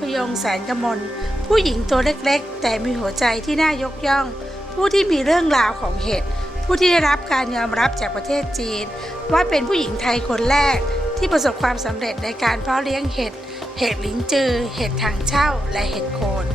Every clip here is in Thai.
พยงแสนกมลผู้หญิงตัวเล็กๆ แต่มีหัวใจที่น่ายกย่อง ผู้ที่มีเรื่องราวของเห็ดผู้ที่ได้รับการยอมรับจากประเทศจีน ว่าเป็นผู้หญิงไทยคนแรกที่ประสบความสำเร็จในการเพาะเลี้ยงเห็ด เห็ดหลินจือ เห็ดถังเช่า และเห็ดโคน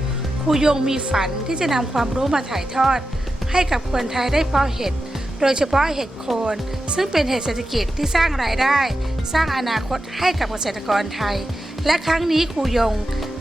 ครูยงมีฝันที่จะนำความรู้มาถ่ายทอด ให้กับคนไทยได้เพาะเห็ด โดยเฉพาะเห็ดโคน ซึ่งเป็นเห็ดเศรษฐกิจที่สร้างรายได้ สร้างอนาคตให้กับเกษตรกรไทย และครั้งนี้ครูยง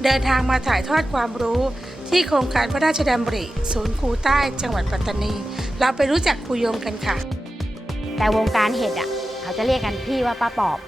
เดินทางมาถ่ายทอดความรู้ ที่โครงการพระราชดำริ ศูนย์ครูใต้จังหวัดปัตตานี เราไปรู้จักครูยงกันค่ะ แต่วงการเห็ดอะ เขาจะเรียกกันพี่ว่าป้าปอบ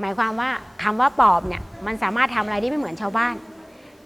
หมายความว่าคำว่าปอบเนี่ยมันสามารถทำอะไรที่ไม่เหมือนชาวบ้าน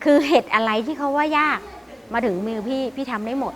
คือเห็ดอะไรที่เขาว่ายากมาถึงมือพี่พี่ทำได้หมด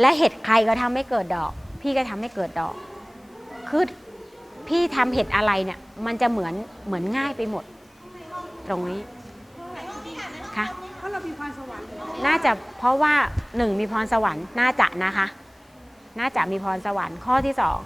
และเห็ดใครก็ทำให้เกิดดอก พี่ก็ทำให้เกิดดอกคือพี่ทำเห็ดอะไรเนี่ยมันจะเหมือนเหมือนง่ายไปหมด ตรงนี้ค่ะ เพราะเรา มีพรสวรรค์น่าจะเพราะว่าหนึ่งมีพรสวรรค์น่าจะนะคะ น่าจะมีพรสวรรค์ข้อที่สอง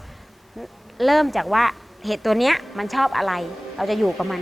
เริ่มจากว่าเห็ดตัวเนี้ยมันชอบอะไร เราจะอยู่กับมัน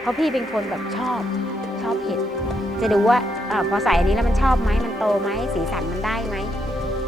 เพราะพี่เป็นคนแบบชอบชอบเห็ดจะดูว่าอพอใส่อันนี้แล้วมันชอบไหมมันโตไหมสีสันมันได้ไหม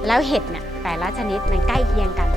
แล้วเห็ดเนี่ยแต่ละชนิดมันใกล้เคียงกัน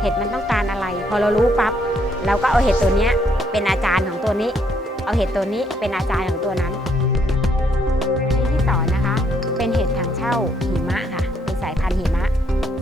เห็ดมันต้องการอะไร พอเรารู้ปั๊บเราก็เอาเห็ดตัวเนี้ยเป็นอาจารย์ของตัวนี้ เอาเห็ดตัวนี้เป็นอาจารย์ของตัวนั้นาหิมะค่ะเป็นสายพันธุ์หิมะ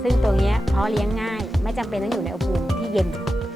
ซึ่งตัวนี้เพาะเลี้ยงง่าย ไม่จำเป็นต้องอยู่ในอุณหภูมิที่เย็น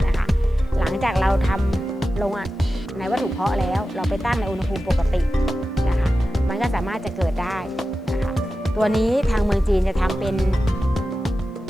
นะคะ หลังจากเราทำลงในวัตถุเพาะแล้ว เราไปตั้งในอุณหภูมิปกตินะคะ มันก็สามารถจะเกิดได้นะคะ ตัวนี้ทางเมืองจีนจะทำเป็น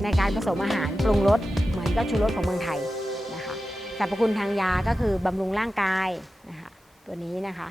ในการผสมอาหารปรุงรสเหมือนกับชูรสของเมืองไทยนะคะสรรพคุณทางยาก็คือบำรุงร่างกายนะคะตัวนี้นะคะ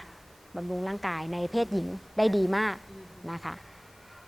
บำรุงร่างกายในเพศหญิงได้ดีมากนะคะ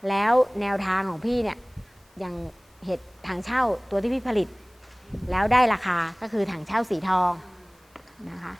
แล้วแนวทางของพี่เนี่ยอย่างเห็ดถังเช่าตัวที่พี่ผลิต แล้วได้ราคาก็คือถังเช่าสีทองนะคะ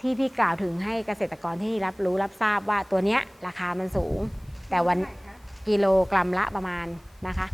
ที่พี่กล่าวถึงให้เกษตรกรที่รับรู้รับทราบว่าตัวเนี้ยราคามันสูง แต่วันกิโลกรัมละประมาณนะคะ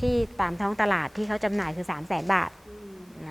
ที่ตามท้องตลาดที่เขาจำหน่ายคือ3 0 0แสนบาท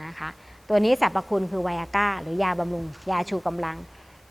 นะคะ ตัวนี้สรรพคุณคือไวอาก้า หรือยาบำรุง ยาชูกำลัง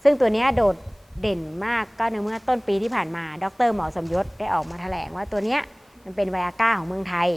ซึ่งตัวเนี้ยโดด เด่นมากก็ในเมื่อต้นปีที่ผ่านมา ดรหมอสมยศได้ออกมาแถลงว่าตัวเนี้ยมันเป็นไวอาก้าของเมืองไทย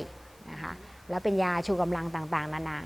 นะคะแล้วเป็นยาชูกำลังต่างๆ นานา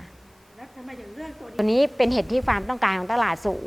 แล้วทำไมถึงเลือกตัวนี้ตัวนี้เป็นเห็ดที่ความต้องการของตลาดสูง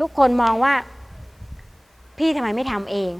ทุกคนมองว่า พี่ทำไมไม่ทำเอง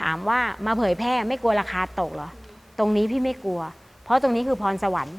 ถามว่ามาเผยแพร่ไม่กลัวราคาตกเหรอ ตรงนี้พี่ไม่กลัว เพราะตรงนี้คือพรสวรรค์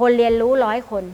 คนเรียนรู้ร้อยคน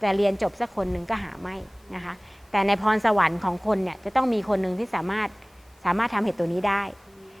แต่เรียนจบสักคนหนึ่งก็หาไม่นะคะ แต่ในพรสวรรค์ของคนเนี่ยจะต้องมีคนหนึ่งที่สามารถสามารถทำเห็ดตัวนี้ได้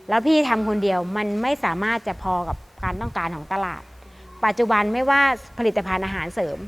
แล้วพี่ทำคนเดียวมันไม่สามารถจะพอกับการต้องการของตลาด ปัจจุบันไม่ว่าผลิตภัณฑ์อาหารเสริม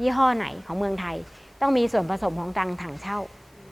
ยี่ห้อไหนของเมืองไทย ต้องมีส่วนผสมของตังถังเช่า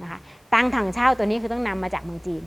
นะคะตังถังเช่าตัวนี้คือต้องนำมาจากเมืองจีน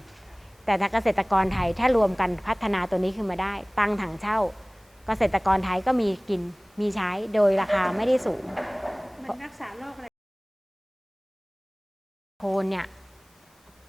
แต่ถ้าเกษตรกรไทยถ้ารวมกันพัฒนาตัวนี้ขึ้นมาได้ ตังถังเช่า เกษตรกรไทยก็มีกินมีใช้โดยราคาไม่ได้สูงมันรักษาโรคอะไร โคนเนี่ย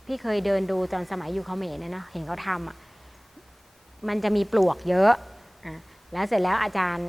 พี่เคยเดินดูตอนสมัยอยู่เขมรเนี่ยนะเห็นเขาทำอะมันจะมีปลวกเยอะอะแล้วเสร็จแล้วอาจารย์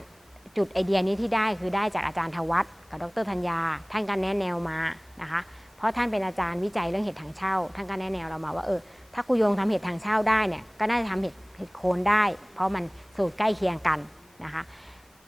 จุดไอเดียนี้ที่ได้คือได้จากอาจารย์ทวัตกับดรธัญญา ท่านก็แนะแนวมานะคะ เพราะท่านเป็นอาจารย์วิจัยเรื่องเห็ดถังเช่า ท่านก็แนะแนวเรามาว่าเออถ้าครูโยงทำเห็ดถังเช่าได้เนี่ยก็น่าจะทำเห็ดเห็ดโคนได้ เพราะมันสูตรใกล้เคียงกันนะคะ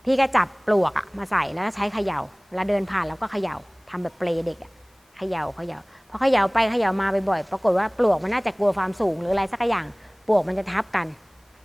พี่ก็จับปลวกอะมาใส่แล้วก็ใช้เขย่าแล้วเดินผ่านแล้วก็เขย่าทำแบบเปลเด็กอะเขย่าเขย่า พอเขย่าไปเขย่ามาบ่อยๆปรากฏว่าปลวกมันน่าจะกลัวความสูงหรืออะไรสักอย่างปลวกมันจะทับกัน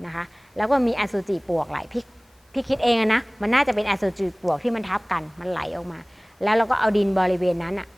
นะคะ แล้วก็มีอสุจิปลวกไหลพี่พี่คิดเองนะมันน่าจะเป็นอสุจิปลวกที่มันทับกันมันไหลออกมา แล้วเราก็เอาดินบริเวณนั้นอะ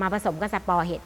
มาผสมกับสปอร์เห็ด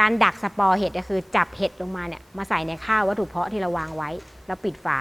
การดักสปอร์เห็ดก็คือจับเห็ดลงมาเนี่ยมาใส่ในข้าววัตถุเพาะที่เราวางไว้ แล้วปิดฝา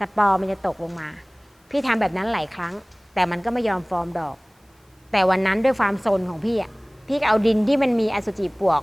สปอร์มันจะตกลงมา พี่ทำแบบนั้นหลายครั้ง แต่มันก็ไม่ยอมฟอร์มดอก แต่วันนั้นด้วยความโซนของพี่อะ พี่ก็เอาดินที่มันมีอสุจิปวก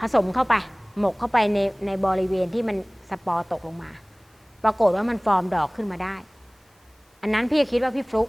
ผสมเข้าไป หมกเข้าไปในในบริเวณที่มันสปอร์ตกลงมา ปรากฏว่ามันฟอร์มดอกขึ้นมาได้ อันนั้นพี่ก็คิดว่าพี่ฟลุก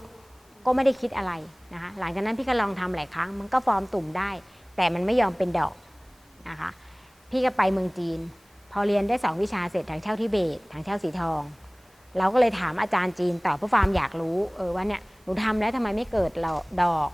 ก็ไม่ได้คิดอะไรนะคะหลังจากนั้นพี่ก็ลองทำหลายครั้ง มันก็ฟอร์มตุ่มได้ แต่มันไม่ยอมเป็นดอกนะคะพี่ก็ไปเมืองจีน พอเรียนได้สองวิชาเสร็จทางเช่าทิเบตทางเช่าสีทอง เราก็เลยถามอาจารย์จีนต่อเพื่อความอยากรู้เออว่าเนี่ยหนูทำแล้วทำไมไม่เกิดเราดอก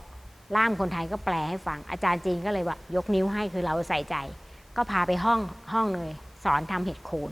ล่ามคนไทยก็แปลให้ฟัง อาจารย์จีนก็เลยว่ายกนิ้วให้คือเราใส่ใจ ก็พาไปห้องห้องเลยสอนทำเห็ดโคน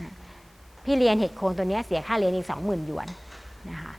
นพี่เรียนเห็ดโคนตัวนี้เสียค่าเรียนอีกสองหมื่นหยวนนะคะ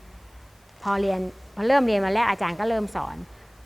พอเรียนพอเริ่มเรียนมาแรกอาจารย์ก็เริ่มสอน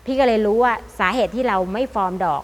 พี่ก็เลยรู้ว่าสาเหตุที่เราไม่ฟอร์มดอก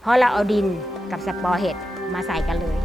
เพราะเราเอาดินกับสปอร์เห็ดมาใส่กันเลย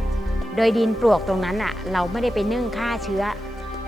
โดยดินปลวกตรงนั้นอะเราไม่ได้ไปนึ่งฆ่าเชื้อ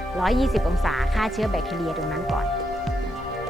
120 องศาฆ่าเชื้อแบคทีเรียตรงนั้นก่อน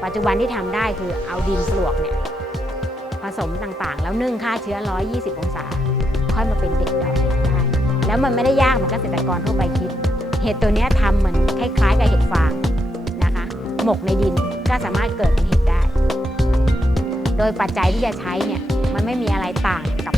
ปัจจุบันที่ทำได้คือเอาดินปลวกเนี่ยผสมต่างๆ แล้วนึ่งฆ่าเชื้อ 120 องศา ค่อยมาเป็นเด็กดอกเห็ดได้ แล้วมันไม่ได้ยากเหมือนเกษตรกรทั่วไปคิด เห็ดตัวเนี้ยทำเหมือนคล้ายๆ กับเห็ดฟางนะคะ หมกในดินก็สามารถเกิดเป็นเห็ดได้ โดยปัจจัยที่จะใช้เนี่ยมันไม่มีอะไรต่างกับ